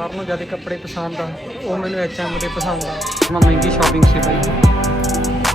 ਸਾਰਿਆਂ ਨੂੰ ਜ਼ਿਆਦਾ ਕੱਪੜੇ ਪਸੰਦ ਆ ਉਹ ਮੈਨੂੰ ਐਚਐਮ ਦੇ ਪਸੰਦ ਆ। ਮੈਂ ਮਹਿੰਗੀ ਸ਼ਾਪਿੰਗ ਸੀ ਭਾਈ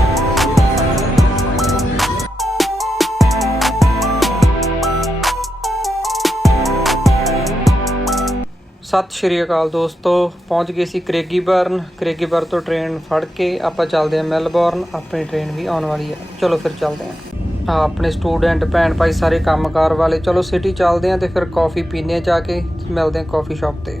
ਸਤਿ ਸ਼੍ਰੀ ਅਕਾਲ ਦੋਸਤੋ ਪਹੁੰਚ ਗਏ ਸੀ ਕ੍ਰੇਗੀਬਰਨ। ਕ੍ਰੇਗੀਬਰਨ ਤੋਂ ਟ੍ਰੇਨ ਫੜ ਕੇ ਆਪਾਂ ਚੱਲਦੇ ਹਾਂ ਮੈਲਬੌਰਨ ਆਪਣੀ ਟ੍ਰੇਨ ਵੀ ਆਉਣ ਵਾਲੀ ਹੈ ਚਲੋ ਫਿਰ ਚੱਲਦੇ ਆ ਆਪਣੇ ਸਟੂਡੈਂਟ, ਭੈਣ ਭਾਈ ਸਾਰੇ ਕੰਮਕਾਰ ਵਾਲੇ। ਚਲੋ ਸਿਟੀ ਚੱਲਦੇ ਹਾਂ ਤੇ ਫਿਰ ਕਾਫੀ ਪੀਨੇ ਹਾਂ ਜਾ ਕੇ। ਮਿਲਦੇ ਹਾਂ ਕਾਫੀ ਸ਼ਾਪ ਤੇ।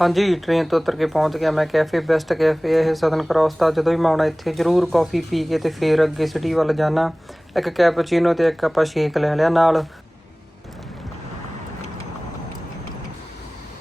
ਹਾਂਜੀ ਟ੍ਰੇਨ ਤੋਂ ਉਤਰ ਕੇ ਪਹੁੰਚ ਗਿਆ ਮੈਂ ਕੈਫੇ ਬੈਸਟ ਕੈਫੇ ਇਹ ਸਦਨ ਕ੍ਰਾਸ ਦਾ। ਜਦੋਂ ਵੀ ਮੈਂ ਆਉਣਾ ਇੱਥੇ, ਜ਼ਰੂਰ ਕਾਫੀ ਪੀ ਕੇ ਤੇ ਫਿਰ ਅੱਗੇ ਸਿਟੀ ਵੱਲ ਜਾਣਾ। ਇੱਕ ਕੈਪੂਚੀਨੋ ਤੇ ਇੱਕ ਆਪਾਂ ਸ਼ੇਕ ਲੈ ਲਿਆ ਨਾਲ।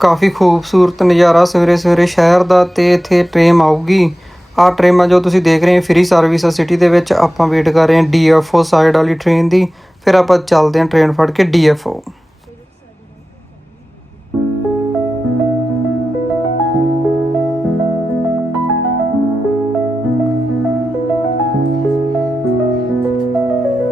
ਕਾਫੀ ਖੂਬਸੂਰਤ ਨਜ਼ਾਰਾ ਸਵੇਰੇ ਸਵੇਰੇ ਸ਼ਹਿਰ ਦਾ ਤੇ ਇੱਥੇ ਟ੍ਰੇਨ ਆਊਗੀ। ਆਹ ਟ੍ਰੇਨਾਂ ਜੋ ਤੁਸੀਂ ਦੇਖ ਰਹੇ ਹੋ ਫ੍ਰੀ ਸਰਵਿਸ ਆ ਸਿਟੀ ਦੇ ਵਿੱਚ, ਆਪਾਂ ਵੇਟ ਕਰ ਰਹੇ ਹਾਂ ਡੀਐਫਓ ਸਾਈਡ ਵਾਲੀ ਟ੍ਰੇਨ ਦੀ, ਫਿਰ ਆਪਾਂ ਚੱਲਦੇ ਹਾਂ ਟ੍ਰੇਨ ਫੜ ਕੇ ਡੀਐਫਓ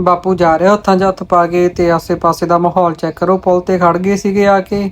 ਬਾਪੂ ਜਾ ਰਿਹਾ ਹੱਥਾਂ 'ਚ ਹੱਥ ਪਾ ਕੇ ਤੇ ਆਸੇ-ਪਾਸੇ ਦਾ ਮਾਹੌਲ ਚੈੱਕ ਕਰੋ, ਪੁਲ ਤੇ ਖੜ ਗਏ ਸੀਗੇ ਆ ਕੇ।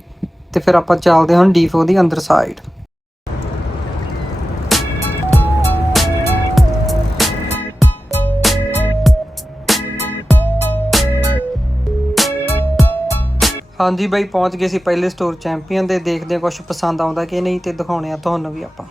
ਤੇ ਫਿਰ ਆਪਾਂ ਚੱਲਦੇ ਹਾਂ ਡੀਫੋ ਦੀ ਅੰਦਰ ਸਾਈਡ ਹਾਂਜੀ ਬਾਈ, ਪਹੁੰਚ ਗਏ ਸੀ ਪਹਿਲੇ ਸਟੋਰ ਚੈਂਪੀਅਨ ਦੇ। ਦੇਖਦੇ ਹਾਂ ਕੁਝ ਪਸੰਦ ਆਉਂਦਾ ਕਿ ਨਹੀਂ ਤੇ ਦਿਖਾਉਣੇ ਆ ਤੁਹਾਨੂੰ ਵੀ ਆਪਾਂ।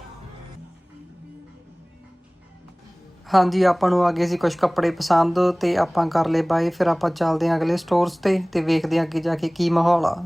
ਹਾਂਜੀ, ਆਪਾਂ ਨੂੰ ਆ ਗਏ ਸੀ ਕੁਝ ਕੱਪੜੇ ਪਸੰਦ ਤੇ ਆਪਾਂ ਕਰ ਲਏ ਬਾਈ ਫਿਰ ਆਪਾਂ ਚੱਲਦੇ ਹਾਂ ਅਗਲੇ ਸਟੋਰਸ ਤੇ ਤੇ ਵੇਖਦੇ ਹਾਂ ਅੱਗੇ ਜਾ ਕੇ ਕੀ ਮਾਹੌਲ ਆ।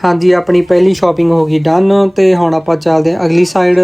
ਹਾਂਜੀ, ਆਪਣੀ ਪਹਿਲੀ ਸ਼ਾਪਿੰਗ ਹੋ ਗਈ ਡਨ ਤੇ ਹੁਣ ਆਪਾਂ ਚੱਲਦੇ ਹਾਂ ਅਗਲੀ ਸਾਈਡ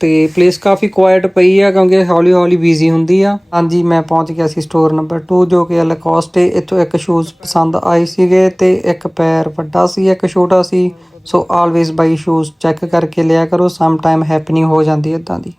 ਤੇ ਪਲੇਸ ਕਾਫੀ ਕੁਆਇਟ ਪਈ ਆ ਕਿਉਂਕਿ ਹੌਲੀ ਹੌਲੀ ਬਿਜ਼ੀ ਹੁੰਦੀ ਆ। ਹਾਂਜੀ, ਮੈਂ ਪਹੁੰਚ ਗਿਆ ਸੀ ਸਟੋਰ ਨੰਬਰ 2 ਜੋ ਕਿ ਲਕੋਸਟੇ ਇੱਥੋਂ ਇੱਕ ਸ਼ੂਜ਼ ਪਸੰਦ ਆਏ ਸੀਗੇ ਤੇ ਇੱਕ ਪੈਰ ਵੱਡਾ ਸੀ, ਇੱਕ ਛੋਟਾ ਸੀ। ਸੋ ਆਲਵੇਜ਼ ਬਾਈ ਸ਼ੂਜ਼ ਚੈੱਕ ਕਰਕੇ ਲਿਆ ਕਰੋ ਸਮ ਟਾਈਮ ਹੈਪਨਿੰਗ ਹੋ ਜਾਂਦੀ ਹੈ ਇਦਾਂ ਦੀ।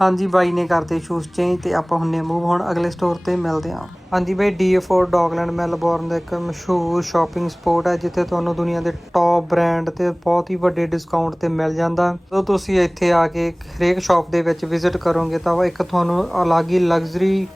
ਹਾਂਜੀ, ਬਾਈ ਨੇ ਕਰਤੇ ਸ਼ੂਜ਼ ਚੇਂਜ ਤੇ ਆਪਾਂ ਹੁੰਨੇ ਮੂਵ ਹੁਣ ਅਗਲੇ ਸਟੋਰ ਤੇ ਮਿਲਦੇ ਹਾਂ। ਹਾਂਜੀ ਬਾਈ ਡੀ4 ਡੌਗਲੈਂਡ ਮੈਲਬੌਰਨ ਦਾ ਇੱਕ ਮਸ਼ਹੂਰ ਸ਼ਾਪਿੰਗ ਸਪੋਟ ਹੈ, ਜਿੱਥੇ ਤੁਹਾਨੂੰ ਦੁਨੀਆ ਦੇ ਟੌਪ ਬ੍ਰਾਂਡ ਤੇ ਬਹੁਤ ਹੀ ਵੱਡੇ ਡਿਸਕਾਊਂਟ ਤੇ ਮਿਲ ਜਾਂਦਾ। ਜਦੋਂ ਤੁਸੀਂ ਇੱਥੇ ਆ ਕੇ ਹਰੇਕ ਸ਼ਾਪ ਦੇ ਵਿੱਚ ਵਿਜ਼ਿਟ ਕਰੋਗੇ, ਤਾਂ ਇੱਕ ਤੁਹਾਨੂੰ ਅਲੱਗ ਹੀ ਲਗਜ਼ਰੀ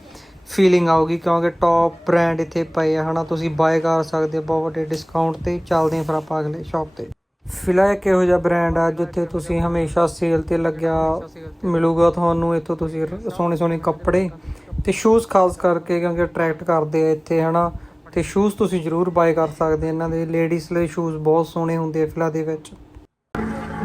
ਫੀਲਿੰਗ ਆਊਗੀ, ਕਿਉਂਕਿ ਟੌਪ ਬ੍ਰਾਂਡ ਇੱਥੇ ਪਏ ਆ, ਹਨਾ? ਤੁਸੀਂ ਬਾਏ ਕਰ ਸਕਦੇ ਹੋ, ਬਹੁਤ ਵੱਡੇ ਡਿਸਕਾਊਂਟ ਤੇ। ਚੱਲਦੇ ਹਾਂ ਫਿਰ ਆਪਾਂ ਅਗਲੇ ਸ਼ਾਪ ਤੇ। ਫਿਲਾ ਇੱਕ ਇਹੋ ਜਿਹਾ ਬ੍ਰਾਂਡ ਆ, ਜਿੱਥੇ ਤੁਸੀਂ ਹਮੇਸ਼ਾ ਸੇਲ ਤੇ ਲੱਗਿਆ ਮਿਲੂਗਾ ਤੁਹਾਨੂੰ। ਇੱਥੋਂ ਤੁਸੀਂ ਸੋਹਣੇ ਸੋਹਣੇ ਕੱਪੜੇ ਤੇ ਸ਼ੂਜ਼ ਖਾਸ ਕਰਕੇ ਕਿਉਂਕਿ ਅਟਰੈਕਟ ਕਰਦੇ ਆ ਇੱਥੇ, ਹਨਾ? ਤੇ ਸ਼ੂਜ਼ ਤੁਸੀਂ ਜ਼ਰੂਰ ਬਾਏ ਕਰ ਸਕਦੇ ਇਹਨਾਂ ਦੇ। ਲੇਡੀਜ਼ ਲਈ ਸ਼ੂਜ਼ ਬਹੁਤ ਸੋਹਣੇ ਹੁੰਦੇ ਆ ਫਿਲਾ ਦੇ ਵਿੱਚ।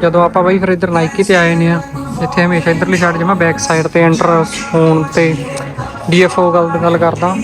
ਜਦੋਂ ਆਪਾਂ ਬਾਈ ਫਿਰ ਇੱਧਰ ਨਾਈਕੀ ਤੇ ਆਏ ਨੇ ਆ, ਇੱਥੇ ਹਮੇਸ਼ਾ ਇੱਧਰਲੀ ਸਾਈਡ ਜਮਾ ਬੈਕ ਸਾਈਡ ਤੇ ਐਂਟਰ ਹੋਣ ਤੇ ਡੀਐਫਓ ਗੱਲ ਗੱਲ ਕਰਦਾ।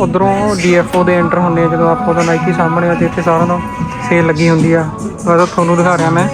ਉਧਰੋਂ ਡੀਐਫਓ ਦੇ ਐਂਟਰ ਹੁੰਦੇ ਆ, ਜਦੋਂ ਆਪਾਂ ਉਹਦਾ ਨਾਈਕੀ ਸਾਹਮਣੇ ਆ ਤੇ ਇੱਥੇ ਸਾਰਿਆਂ ਨੂੰ ਸੇਲ ਲੱਗੀ ਹੁੰਦੀ ਆ। ਮੈਂ ਤਾਂ ਤੁਹਾਨੂੰ ਦਿਖਾ ਰਿਹਾ ਮੈਂ।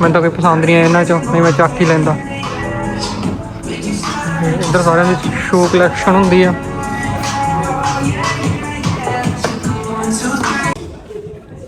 ਮੈਨੂੰ ਤਾਂ ਕੋਈ ਪਸੰਦ ਨਹੀਂ ਆਇਆ ਇਹਨਾਂ ਚੋਂ, ਨਹੀਂ ਮੈਂ ਚੱਕ ਹੀ ਲੈਂਦਾ। ਇੱਧਰ ਸਾਰਿਆਂ ਦੀ ਸ਼ੋ ਕਲੈਕਸ਼ਨ ਹੁੰਦੀ ਆ।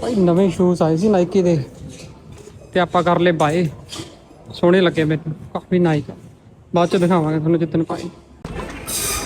ਭਾਈ ਨਵੇਂ ਸ਼ੂਜ਼ ਆਏ ਸੀ ਨਾਈਕੀ ਦੇ, ਤੇ ਆਪਾਂ ਕਰ ਲਏ ਬਾਏ ਸੋਹਣੇ ਲੱਗੇ ਮੈਨੂੰ ਕਾਫੀ ਨਾਈਕ ਬਾਅਦ ਚ ਦਿਖਾਵਾਂਗੇ ਤੁਹਾਨੂੰ ਜਿੱਦਣ ਪਾਏ।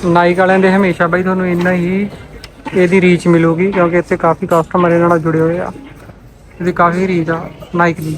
ਨਾਈਕ ਵਾਲਿਆਂ ਦੇ ਹਮੇਸ਼ਾ ਬਾਈ ਤੁਹਾਨੂੰ ਇੰਨਾ ਹੀ ਇਹਦੀ ਰੀਚ ਮਿਲੂਗੀ, ਕਿਉਂਕਿ ਇੱਥੇ ਕਾਫੀ ਕਸਟਮਰ ਇਹਨਾਂ ਨਾਲ ਜੁੜੇ ਹੋਏ ਆ। ਇਹਦੀ ਕਾਫੀ ਰੀਚ ਆ ਨਾਈਕ ਦੀ।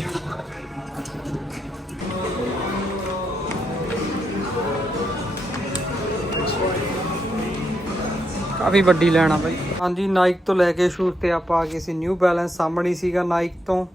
ਕਾਫੀ ਵੱਡੀ ਲੈਣ ਆ ਬਾਈ। ਹਾਂਜੀ ਨਾਈਕ ਤੋਂ ਲੈ ਕੇ ਸ਼ੂਜ਼ ਤੇ ਆਪਾਂ ਆ ਗਏ ਸੀ ਨਿਊ ਬੈਲੈਂਸ ਸਾਹਮਣੇ ਸੀਗਾ ਨਾਈਕ ਤੋਂ।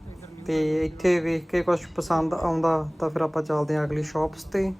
ਤੇ ਇੱਥੇ ਵੇਖ ਕੇ ਕੁਝ ਪਸੰਦ ਆਉਂਦਾ, ਤਾਂ ਫਿਰ ਆਪਾਂ ਚੱਲਦੇ ਹਾਂ ਅਗਲੀ ਸ਼ਾਪਸ ਤੇ।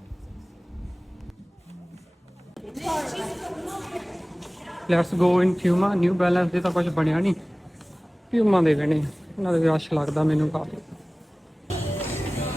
ਲੈਟਸ ਗੋ ਇਨ ਫਿਊਮਾ ਨਿਊ ਬੈਲੈਂਸ ਦੇ ਤਾਂ ਕੁਝ ਬਣਿਆ ਨਹੀਂ ਫਿਊਮਾ ਦੇ ਬਣੇ ਇਹਨਾਂ ਦਾ ਰਸ਼ ਲੱਗਦਾ ਮੈਨੂੰ ਕਾਫੀ।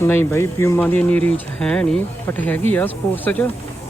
ਨਹੀਂ ਬਈ ਫਿਊਮਾ ਦੀ ਇੰਨੀ ਰੀਚ ਹੈ ਨਹੀਂ ਬਟ ਹੈਗੀ ਆ ਸਪੋਰਟਸ 'ਚ,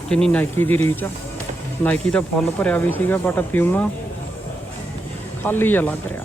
ਜਿੰਨੀ ਨਾਈਕੀ ਦੀ ਰੀਚ ਆ। ਨਾਈਕੀ ਦਾ ਫੁੱਲ ਭਰਿਆ ਵੀ ਸੀਗਾ ਬਟ ਪਿਊਮਾ ਖਾਲੀ ਜਿਹਾ ਲੱਗ ਰਿਹਾ।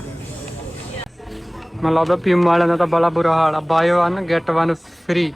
ਮੈਨੂੰ ਲੱਗਦਾ ਪਿਊਮਾ ਵਾਲਿਆਂ ਦਾ ਤਾਂ ਬੜਾ ਬੁਰਾ ਹਾਲ ਆ। ਬਾਏ 1 ਗੈਟ 1 ਫ੍ਰੀ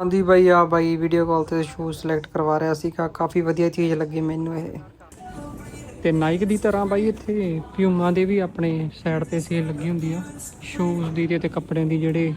ਹਾਂਜੀ ਬਾਈ, ਆ ਬਾਈ ਵੀਡੀਓ ਕਾਲ ਤੇ ਸ਼ੂਜ਼ ਸਿਲੈਕਟ ਕਰਵਾ ਰਿਹਾ ਸੀਗਾ। ਕਾਫੀ ਵਧੀਆ ਚੀਜ਼ ਲੱਗੀ ਮੈਨੂੰ ਇਹ। ਤੇ ਨਾਈਕ ਦੀ ਤਰ੍ਹਾਂ ਬਾਈ ਇੱਥੇ ਪਿਊਮਾ ਦੇ ਵੀ ਆਪਣੇ ਸਾਈਡ ਤੇ ਸੇਲ ਲੱਗੀ ਹੁੰਦੀ ਆ। ਸ਼ੂਜ਼ ਦੀ ਤੇ ਕੱਪੜਿਆਂ ਦੀ ਜਿਹੜੇ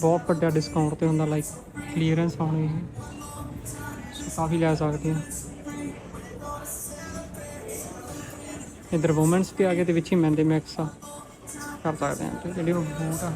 ਬਹੁਤ ਵੱਡਾ ਡਿਸਕਾਊਂਟ ਤੇ ਹੁੰਦਾ ਲਾਈਕ ਕਲੀਅਰੈਂਸ ਆਉਣੇ ਇਹ ਕਾਫੀ ਲੈ ਸਕਦੇ ਆ ਇਧਰ ਵੂਮਨਸ ਵੀ ਆ ਗਏ ਤੇ ਵਿੱਚ ਹੀ ਮੈਂਦੇ ਮੈਕਸ ਆ। ਕਰ ਸਕਦੇ ਆ ਤੇ ਜਿਹੜੇ ਉਹ ਬੂਟ ਆ,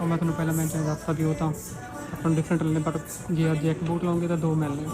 ਉਹ ਮੈਂ ਤੁਹਾਨੂੰ ਪਹਿਲਾਂ ਮੈਂਸ਼ਨ ਦੱਸਤਾ ਵੀ ਉਹ ਤਾਂ ਆਪਾਂ ਨੂੰ ਡਿਫਰੈਂਟ ਲੈਣੇ, ਪਰ ਜੇ ਅੱਜ ਇੱਕ ਬੂਟ ਲਾਉਂਗੇ ਤਾਂ ਦੋ ਮਿਲਣਗੇ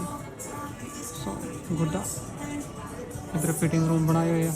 ਸੋ ਗੁੱਡਾ ਆ। ਇਧਰ ਫਿਟਿੰਗ ਰੂਮ ਬਣਾਏ ਹੋਏ ਆ।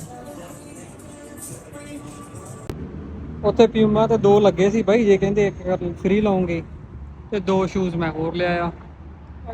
ਉੱਥੇ ਪਿਊਮਾ ਤੇ ਦੋ ਲੱਗੇ ਸੀ ਬਾਈ, ਜੇ ਕਹਿੰਦੇ ਇੱਕ ਫ੍ਰੀ ਲਾਉਂਗੇ ਤੇ ਦੋ ਸ਼ੂਜ਼ ਮੈਂ ਹੋਰ ਲਿਆ ਆ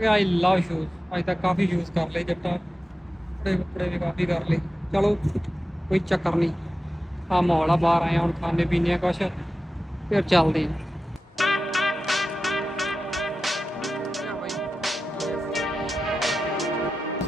ਆਈ ਲਵ ਸ਼ੂਜ਼ ਅੱਜ ਤੱਕ ਕਾਫੀ ਯੂਜ਼ ਕਰ ਲਏ ਜੱਟਾਂ ਕੱਪੜੇ ਕੁੱਪੜੇ ਵੀ ਕਾਫੀ ਕਰ ਲਏ। ਚਲੋ, ਕੋਈ ਚੱਕਰ ਨਹੀਂ। ਆ ਮਾਹੌਲ ਆ, ਬਾਹਰ ਆਇਆ ਹੁਣ ਖਾਣੇ ਪੀਣੇ ਆ ਕੁਛ, ਫਿਰ ਚੱਲਦੇ ਆ।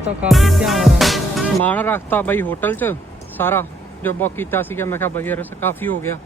ਤਾਂ ਕਾਫੀ ਧਿਆਨ ਰੱਖ ਸਮਾਨ ਰੱਖਤਾ ਬਾਈ ਹੋਟਲ 'ਚ, ਸਾਰਾ। ਜੋ ਬੁੱਕ ਕੀਤਾ ਸੀਗਾ, ਮੈਂ ਕਿਹਾ ਵਧੀਆ ਰਸ ਕਾਫੀ ਹੋ ਗਿਆ।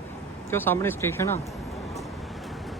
ਤੇ ਸਾਹਮਣੇ ਸਟੇਸ਼ਨ ਆ।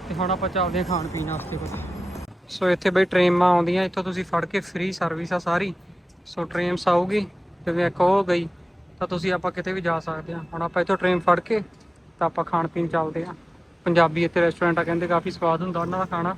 ਤੇ ਹੁਣ ਆਪਾਂ ਚੱਲਦੇ ਆ ਖਾਣ ਪੀਣ ਵਾਸਤੇ ਬਸ ਸੋ ਇੱਥੇ ਬਈ ਟ੍ਰੇਨਾਂ ਆਉਂਦੀਆਂ, ਇੱਥੋਂ ਤੁਸੀਂ ਫੜ ਕੇ ਫ੍ਰੀ ਸਰਵਿਸ ਆ ਸਾਰੀ। ਸੋ ਟ੍ਰੇਨਸ ਆਊਗੀ, ਤੇ ਇੱਕ ਉਹ ਗਈ, ਤਾਂ ਤੁਸੀਂ ਆਪਾਂ ਕਿਤੇ ਵੀ ਜਾ ਸਕਦੇ ਆ। ਹੁਣ ਆਪਾਂ ਇੱਥੋਂ ਟ੍ਰੇਨ ਫੜ ਕੇ, ਤਾਂ ਆਪਾਂ ਖਾਣ ਪੀਣ ਚੱਲਦੇ ਆ। ਪੰਜਾਬੀ ਇੱਥੇ ਰੈਸਟੋਰੈਂਟ ਆ, ਕਹਿੰਦੇ ਕਾਫੀ ਸਵਾਦ ਹੁੰਦਾ ਉਹਨਾਂ ਦਾ ਖਾਣਾ।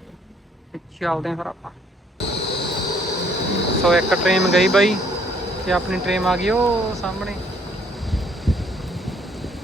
ਚੱਲਦੇ ਆ ਫਿਰ ਆਪਾਂ। ਸੋ ਇੱਕ ਟ੍ਰੇਨ ਗਈ ਬਾਈ, ਤੇ ਆਪਣੀ ਟ੍ਰੇਨ ਆ ਗਈ ਉਹ ਸਾਹਮਣੇ।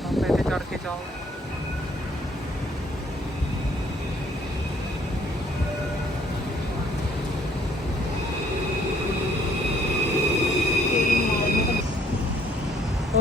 ਆਪਾਂ ਇੱਥੇ ਚੜ ਕੇ ਚੱਲਦੇ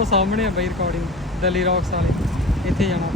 ਉਹ ਸਾਹਮਣੇ ਆ ਬਾਈ ਰਿਕਾਰਡਿੰਗ ਦਿੱਲੀ ਰੌਕਸ ਵਾਲੇ। ਇੱਥੇ ਜਾਣਾ।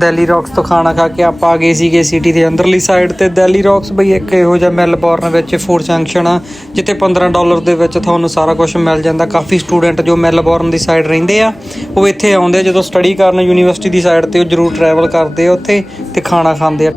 ਦਿੱਲੀ ਰੌਕਸ ਤੋਂ ਖਾਣਾ ਖਾ ਕੇ ਆਪਾਂ ਆ ਗਏ ਸੀਗੇ ਸਿਟੀ ਦੇ ਅੰਦਰਲੀ ਸਾਈਡ ਤੇ। ਦਿੱਲੀ ਰੌਕਸ ਬਈ ਇੱਕ ਇਹੋ ਜਿਹਾ ਮੈਲਬੌਰਨ ਵਿੱਚ ਫੂਡ ਜੰਕਸ਼ਨ ਆ, ਜਿੱਥੇ 15 ਡਾਲਰ ਦੇ ਵਿੱਚ ਤੁਹਾਨੂੰ ਸਾਰਾ ਕੁਝ ਮਿਲ ਜਾਂਦਾ। ਕਾਫੀ ਸਟੂਡੈਂਟ ਜੋ ਮੈਲਬੌਰਨ ਦੀ ਸਾਈਡ ਰਹਿੰਦੇ ਆ, ਉਹ ਇੱਥੇ ਆਉਂਦੇ ਆ। ਜਦੋਂ ਸਟੱਡੀ ਕਰਨ ਯੂਨੀਵਰਸਿਟੀ ਦੀ ਸਾਈਡ ਤੇ ਉਹ ਜ਼ਰੂਰ ਟਰੈਵਲ ਕਰਦੇ ਆ ਉੱਥੇ ਤੇ ਖਾਣਾ ਖਾਂਦੇ ਆ।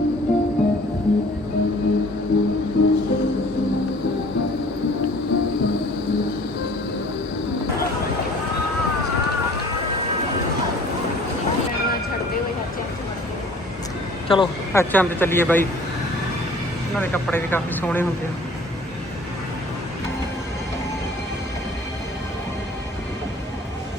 ਐਚਐਮ ਤੇ ਚੱਲੀਏ ਬਾਈ। ਇਹਨਾਂ ਦੇ ਕੱਪੜੇ ਵੀ ਕਾਫੀ ਸੋਹਣੇ ਹੁੰਦੇ ਆ।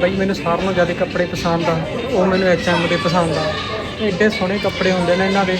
ਬਾਈ, ਮੈਨੂੰ ਸਾਰਿਆਂ ਨਾਲੋਂ ਜ਼ਿਆਦਾ ਕੱਪੜੇ ਪਸੰਦ ਆ। ਉਹ ਮੈਨੂੰ ਐਚਐਮ ਦੇ ਪਸੰਦ ਆ। ਐਡੇ ਸੋਹਣੇ ਕੱਪੜੇ ਹੁੰਦੇ ਨੇ ਇਹਨਾਂ ਦੇ।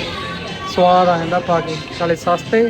ਸਵਾਦ ਆ ਜਾਂਦਾ ਪਾ ਕੇ। ਨਾਲੇ ਸਸਤੇ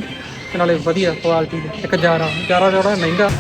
ਨਾਲੇ ਵਧੀਆ ਕੁਆਲਿਟੀ ਦੇ। ਇੱਕ ਜਾਰਾ ਜਾਰਾ ਜਿਹੜਾ ਮਹਿੰਗਾ।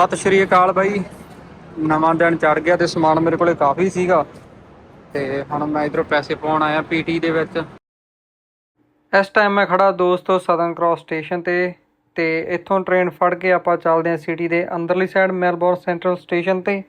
ਸਤਿ ਸ਼੍ਰੀ ਅਕਾਲ ਬਾਈ। ਨਵਾਂ ਦਿਨ ਚੜ ਗਿਆ ਤੇ ਸਮਾਨ ਮੇਰੇ ਕੋਲੇ ਕਾਫੀ ਸੀਗਾ। ਤੇ ਹੁਣ ਮੈਂ ਇਧਰੋਂ ਪੈਸੇ ਪਾਉਣ ਆਇਆ ਪੀਟੀ ਦੇ ਵਿੱਚ। ਇਸ ਟਾਈਮ ਮੈਂ ਖੜਾ ਦੋਸਤੋ ਸਦਨ ਕ੍ਰਾਸ ਸਟੇਸ਼ਨ ਤੇ। ਤੇ ਇੱਥੋਂ ਟ੍ਰੇਨ ਫੜ ਕੇ ਆਪਾਂ ਚੱਲਦੇ ਹਾਂ ਸਿਟੀ ਦੇ ਅੰਦਰਲੀ ਸਾਈਡ ਮੈਲਬੌਰਨ ਸੈਂਟਰਲ ਸਟੇਸ਼ਨ ਤੇ।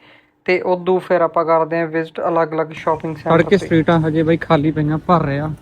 ਤੇ ਉਦੋਂ ਫਿਰ ਆਪਾਂ ਕਰਦੇ ਹਾਂ ਵਿਜ਼ਿਟ ਅਲੱਗ-ਅਲੱਗ ਸ਼ਾਪਿੰਗ ਸੈਂਟਰ ਸੜਕ ਸਟਰੀਟਾਂ ਹਜੇ ਬਾਈ ਖਾਲੀ ਪਈਆਂ ਭਰ ਰਿਹਾ।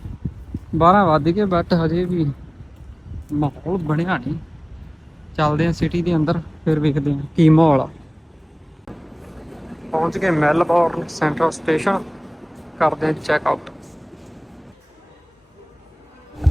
12 ਵੱਜ ਗਏ ਬਟ ਹਜੇ ਵੀ ਮਾਹੌਲ ਬਣਿਆ ਨਹੀਂ। ਚੱਲਦੇ ਹਾਂ ਸਿਟੀ ਦੇ ਅੰਦਰ, ਫਿਰ ਵੇਖਦੇ ਹਾਂ ਕੀ ਮਾਹੌਲ ਆ। ਪਹੁੰਚ ਗਏ ਮੈਲਬੌਰਨ ਸੈਂਟਰਲ ਸਟੇਸ਼ਨ ਕਰਦੇ ਹਾਂ ਚੈੱਕ ਆਊਟ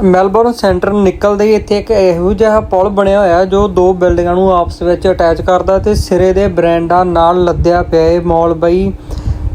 ਮੈਲਬੌਰਨ ਸੈਂਟਰ ਨਿਕਲਦੇ ਹੀ ਇੱਥੇ ਇੱਕ ਇਹੋ ਜਿਹਾ ਪੁਲ ਬਣਿਆ ਹੋਇਆ ਜੋ ਦੋ ਬਿਲਡਿੰਗਾਂ ਨੂੰ ਆਪਸ ਵਿੱਚ ਅਟੈਚ ਕਰਦਾ ਤੇ ਸਿਰੇ ਦੇ ਬ੍ਰਾਂਡਾਂ ਨਾਲ ਲੱਦਿਆ ਪਿਆ ਇਹ ਮਾਲ ਬਈ।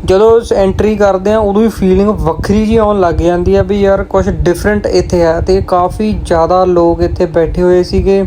ਜਦੋਂ ਐਂਟਰੀ ਕਰਦੇ ਆ, ਉਦੋਂ ਹੀ ਫੀਲਿੰਗ ਵੱਖਰੀ ਜੀ ਆਉਣ ਲੱਗ ਜਾਂਦੀ ਆ ਵੀ ਯਾਰ ਕੁਝ ਡਿਫਰੈਂਟ ਇੱਥੇ ਹੈ ਤੇ ਕਾਫੀ ਜ਼ਿਆਦਾ ਲੋਕ ਇੱਥੇ ਬੈਠੇ ਹੋਏ ਸੀਗੇ।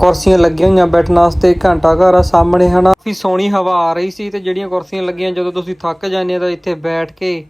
ਕੁਰਸੀਆਂ ਲੱਗੀਆਂ ਹੋਈਆਂ ਬੈਠਣ ਵਾਸਤੇ, ਘੰਟਾ ਘਰ ਆ ਸਾਹਮਣੇ, ਹਨਾ? ਕਾਫੀ ਸੋਹਣੀ ਹਵਾ ਆ ਰਹੀ ਸੀ ਤੇ ਜਿਹੜੀਆਂ ਕੁਰਸੀਆਂ ਲੱਗੀਆਂ, ਜਦੋਂ ਤੁਸੀਂ ਥੱਕ ਜਾਂਦੇ ਤਾਂ ਇੱਥੇ ਬੈਠ ਕੇ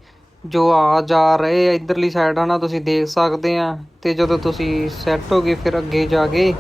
ਜੋ ਆ ਜਾ ਰਹੇ ਆ ਇਧਰਲੀ ਸਾਈਡ ਹਨਾ ਤੁਸੀਂ ਦੇਖ ਸਕਦੇ ਆ ਤੇ ਜਦੋਂ ਤੁਸੀਂ ਸੈੱਟ ਹੋ ਗਏ, ਫਿਰ ਅੱਗੇ ਜਾ ਕੇ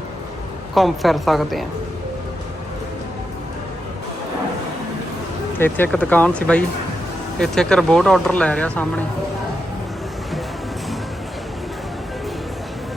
ਘੁੰਮ ਫਿਰ ਸਕਦੇ ਆ। ਇੱਥੇ ਇੱਕ ਦੁਕਾਨ ਸੀ ਬਾਈ, ਇੱਥੇ ਇੱਕ ਰੋਬੋਟ ਆਰਡਰ ਲੈ ਰਿਹਾ ਸਾਹਮਣੇ।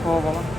ਉਹ ਵਾਲਾ।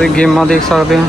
ਤੇ ਗੇਮਾਂ ਦੇਖ ਸਕਦੇ ਆ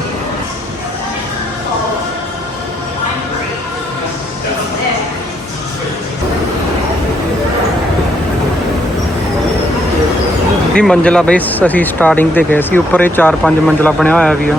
ਦੀ ਮੰਜ਼ਲਾ ਬਈ ਅਸੀਂ ਸਟਾਰਟਿੰਗ ਤੇ ਗਏ ਸੀ, ਉੱਪਰ ਇਹ 4-5 ਮੰਜ਼ਲਾ ਬਣਿਆ ਹੋਇਆ ਵੀ ਆ।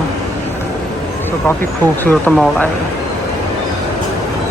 ਤਾਂ ਕਾਫੀ ਖੂਬਸੂਰਤ ਮਾਲ ਹੈ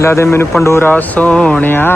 ਲੈ ਦੇ ਮੈਨੂੰ ਪੰਡੋਰਾ ਸੋਹਣਿਆ।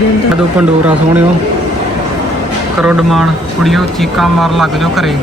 ਜਦੋਂ ਪੰਡੋਰਾ ਸੋਹਣਿਓ। ਕਰੋ ਡਿਮਾਂਡ, ਕੁੜੀਓ, ਚੀਕਾਂ ਮਾਰ ਲੱਗ ਜਾਓ ਘਰੇ।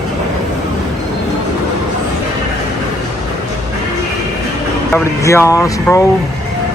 ਡੈਵਿਡ ਜੌਨਸ ਬ్రో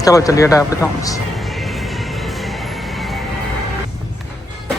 ਚਲੋ ਚੱਲੀਏ ਡੈਵਿਡ ਜੌਨਸ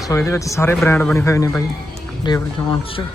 ਸੋ ਇਹਦੇ ਵਿੱਚ ਸਾਰੇ ਬ੍ਰਾਂਡ ਬਣੇ ਹੋਏ ਨੇ ਬਾਈ ਡੇਵਿਡ ਜੌਨਸ ਚ।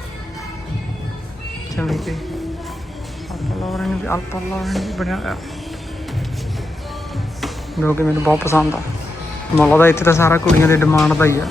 ਜਿਵੇਂ ਕਿ ਅਲਪਾ ਵੀ ਅਲਪਾ ਵੀ ਬਣਿਆ ਹੋਇਆ। ਜੋ ਕਿ ਮੈਨੂੰ ਬਹੁਤ ਪਸੰਦ ਆ। ਮੈਨੂੰ ਲੱਗਦਾ ਇੱਥੇ ਤਾਂ ਸਾਰਾ ਕੁੜੀਆਂ ਦੀ ਡਿਮਾਂਡ ਦਾ ਹੀ ਆ।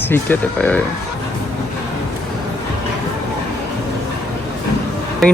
ਸੀਕੇ ਤੇ ਪਏ ਹੋਏ ਕਈ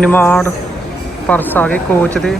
ਪਰਸ ਆ ਗਏ ਕੋਚ ਦੇ।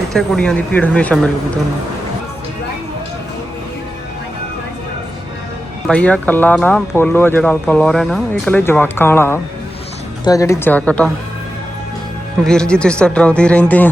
ਇੱਥੇ ਕੁੜੀਆਂ ਦੀ ਭੀੜ ਹਮੇਸ਼ਾ ਮਿਲੂਗੀ ਤੁਹਾਨੂੰ। ਭਈਆ ਕੱਲਾ ਨਾ, ਪੋਲੋ ਜਿਹੜਾ ਪਲੋਰਨ ਇਹ ਇਕੱਲੇ ਜਵਾਕਾਂ ਵਾਲਾ ਤੇ ਜਿਹੜੀ ਜੈਕਟ ਆ, ਵੀਰ ਜੀ ਤੁਸੀਂ ਤਾਂ ਡਰਾਉਂਦੇ ਰਹਿੰਦੇ ਆ।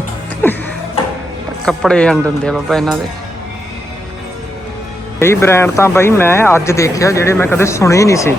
ਕੱਪੜੇ ਅੰਡ ਦਿੰਦੇ ਆ ਬਾਬਾ ਇਹਨਾਂ ਦੇ। ਇਹ ਬ੍ਰਾਂਡ ਤਾਂ ਬਈ ਮੈਂ ਅੱਜ ਦੇਖਿਆ, ਜਿਹੜੇ ਮੈਂ ਕਦੇ ਸੁਣੇ ਨਹੀਂ ਸੀ।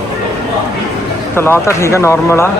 ਚਲਾ ਤਾਂ ਠੀਕ ਆ ਨਾਰਮਲ ਆ।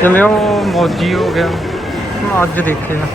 ਜਿਵੇਂ ਉਹ ਮੋਜੀ ਹੋ ਗਿਆ। ਅੱਜ ਦੇਖਿਆ।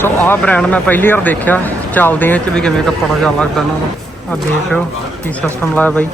ਸੋ ਆਹ ਬ੍ਰਾਂਡ ਮੈਂ ਪਹਿਲੀ ਵਾਰ ਦੇਖਿਆ। ਚੱਲਦੇ ਆ ਚ ਵੀ ਕਿਵੇਂ ਕੱਪੜਾ ਜਾ ਲੱਗਦਾ ਇਹਨਾਂ ਦਾ। ਆ ਦੇਖ ਕੀ ਸਿਸਟਮ ਲਾਇਆ ਬਾਈ।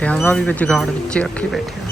ਧਿਆਨ ਵੀ ਵਿੱਚ ਗਾਰਡ ਵਿੱਚ ਰੱਖੇ ਬੈਠੇ ਆ।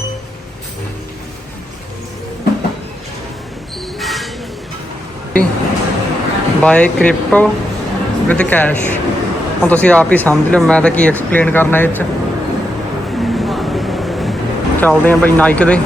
Buy crypto with cash. ਹੁਣ ਤੁਸੀਂ ਆਪ ਹੀ ਸਮਝ ਲਿਓ, ਮੈਂ ਤਾਂ ਕੀ ਐਕਸਪਲੇਨ ਕਰਨਾ ਇਹ ਚ। ਚੱਲਦੇ ਆ ਬਈ ਨਾਈਕ ਦੇ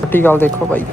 ਛੋਟੀ ਗੱਲ ਦੇਖੋ ਬਾਈ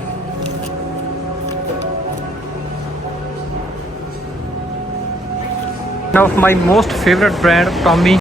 one of my most favorite brand Tommy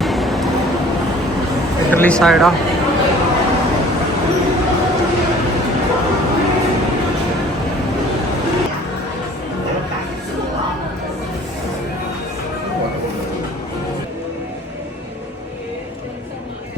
Italy side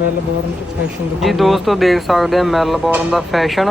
Melbourne ਚ ਫੈਸ਼ਨ ਜੀ ਦੋਸਤੋ ਦੇਖ ਸਕਦੇ ਆ ਮੈਲਬੌਰਨ ਦਾ ਫੈਸ਼ਨ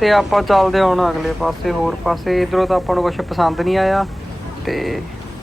ਤੇ ਆਪਾਂ ਚੱਲਦੇ ਹੁਣ ਅਗਲੇ ਪਾਸੇ ਹੋਰ ਪਾਸੇ। ਇਧਰੋਂ ਤਾਂ ਆਪਾਂ ਨੂੰ ਕੁਝ ਪਸੰਦ ਨਹੀਂ ਆਇਆ। ਤੇ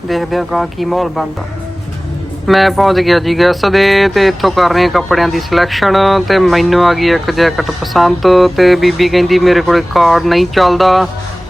ਦੇਖਦੇ ਹਾਂ ਕਾਂ ਕੀ ਮਾਹੌਲ ਬਣਦਾ। ਮੈਂ ਪਹੁੰਚ ਗਿਆ ਜੀ ਗੈਸ ਦੇ ਤੇ ਇੱਥੋਂ ਕਰ ਰਹੇ ਕੱਪੜਿਆਂ ਦੀ ਸਿਲੈਕਸ਼ਨ ਤੇ ਮੈਨੂੰ ਆ ਗਈ ਇੱਕ ਜੈਕਟ ਪਸੰਦ। ਤੇ ਬੀਬੀ ਕਹਿੰਦੀ ਮੇਰੇ ਕੋਲੇ ਕਾਰਡ ਨਹੀਂ ਚੱਲਦਾ।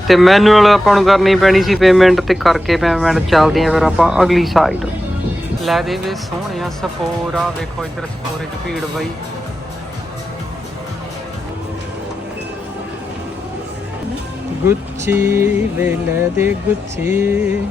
ਤੇ ਮੈਨੂਅਲ ਆਪਾਂ ਨੂੰ ਕਰਨੀ ਪੈਣੀ ਸੀ ਪੇਮੈਂਟ ਤੇ ਕਰਕੇ ਪੇਮੈਂਟ ਚੱਲਦੇ ਆ ਫਿਰ ਆਪਾਂ ਅਗਲੀ ਸਾਈਡ ਲੈ ਦੇ ਵੇ ਸੋਹਣਿਆ ਸਪੋਰਾ ਵੇਖੋ ਇੱਧਰ ਸਪੋਰੇ 'ਚ ਭੀੜ ਬਈ। ਗੁੱਚੀ ਵੇ ਲੈ ਦੇ ਗੁੱਚੀ।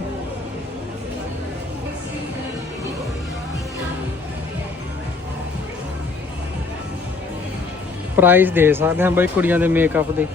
ਪ੍ਰਾਈਸ ਦੇ ਸਕਦੇ ਹਾਂ ਬਈ ਕੁੜੀਆਂ ਦੇ ਮੇਕਅਪ ਦੇ।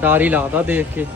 ਡਾਰੀ ਹੀ ਲੱਗਦਾ ਦੇਖ ਕੇ।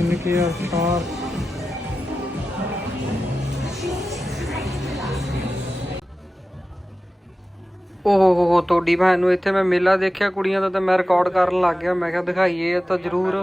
ਸਕਿਨ ਕੇਅਰ ਸ਼ਾਰਪ ਤੁਹਾਡੀ ਭੈਣ ਨੂੰ ਇੱਥੇ ਮੈਂ ਮੇਲਾ ਦੇਖਿਆ, ਕੁੜੀਆਂ ਦਾ ਤੇ ਮੈਂ ਰਿਕਾਰਡ ਕਰਨ ਲੱਗ ਗਿਆ। ਮੈਂ ਕਿਹਾ ਦਿਖਾਈਏ ਇਹ ਤਾਂ ਜ਼ਰੂਰ।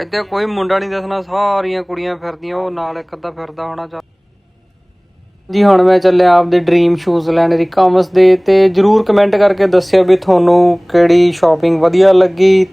ਇੱਥੇ ਕੋਈ ਮੁੰਡਾ ਨਹੀਂ ਦੱਸਣਾ, ਸਾਰੀਆਂ ਕੁੜੀਆਂ ਫਿਰਦੀਆਂ, ਉਹ ਨਾਲ ਇੱਕ ਅੱਧਾ ਫਿਰਦਾ ਹੋਣਾ ਚਾ ਜੀ ਹੁਣ ਮੈਂ ਚੱਲਿਆ ਆਪਦੇ ਡ੍ਰੀਮ ਸ਼ੂਜ਼ ਲੈਣ ਰਿਕਾਮਸ ਦੇ, ਤੇ ਜਰੂਰ ਕਮੈਂਟ ਕਰਕੇ ਦੱਸਿਓ ਵੀ ਤੁਹਾਨੂੰ ਕਿਹੜੀ ਸ਼ਾਪਿੰਗ ਵਧੀਆ ਲੱਗੀ।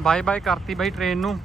ਬਾਏ ਬਾਏ ਕਰਤੀ ਬਾਈ ਟ੍ਰੇਨ ਨੂੰ।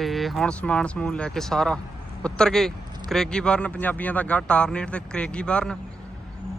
ਤੇ ਹੁਣ ਸਮਾਨ ਸਮੂਨ ਲੈ ਕੇ ਸਾਰਾ ਉੱਤਰ ਗਏ। ਕਰੇਗੀ ਬਰਨ ਪੰਜਾਬੀਆਂ ਦਾ ਗਾ ਟਾਰਨੇਟ ਤੇ ਕਰੇਗੀ ਬਰਨ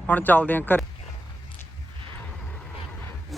ਹੁਣ ਚੱਲਦੇ ਆਂ ਘਰ।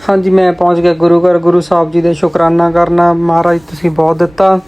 ਹਾਂਜੀ, ਮੈਂ ਪਹੁੰਚ ਗਿਆ ਗੁਰੂ ਘਰ। ਗੁਰੂ ਸਾਹਿਬ ਜੀ ਦੇ ਸ਼ੁਕਰਾਨਾ ਕਰਨਾ। ਮਹਾਰਾਜ, ਤੁਸੀਂ ਬਹੁਤ ਦਿੱਤਾ।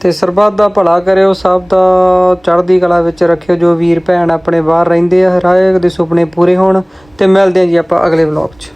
ਤੇ ਸਰਬੱਤ ਦਾ ਭਲਾ ਕਰਿਓ। ਸਭ ਦਾ ਚੜ੍ਹਦੀ ਕਲਾ ਵਿੱਚ ਰੱਖਿਓ। ਜੋ ਵੀਰ ਭੈਣ ਆਪਣੇ ਬਾਹਰ ਰਹਿੰਦੇ ਆ, ਹਰ ਦੇ ਸੁਪਨੇ ਪੂਰੇ ਹੋਣ। ਤੇ ਮਿਲਦੇ ਆਂ ਜੀ ਆਪਾਂ ਅਗਲੇ ਵਲੌਗ 'ਚ।